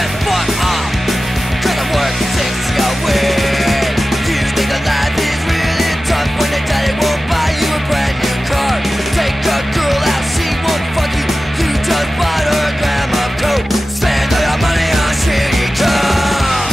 and fuck up Cause I work six a week. Do you think that life is really tough When your daddy won't buy you a brand new car? Take a girl out, she won't fuck you. You just bought her a gram of coke. Spend all your money on shitty cum.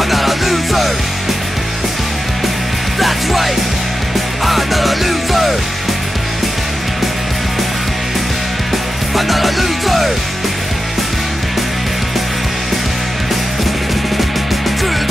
I'm not a loser. That's right. Not a loser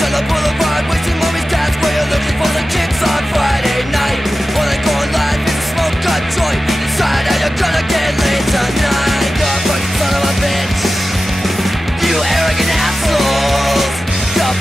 the boulevard, wasting looking for the on Friday night a joint Decide how you're gonna get laid tonight You fucking son of a bitch You arrogant assholes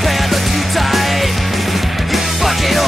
pants are too tight You fucking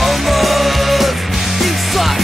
You suck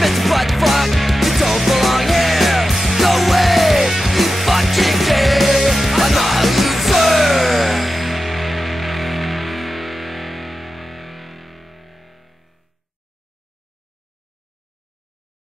Mr. Butt Fuck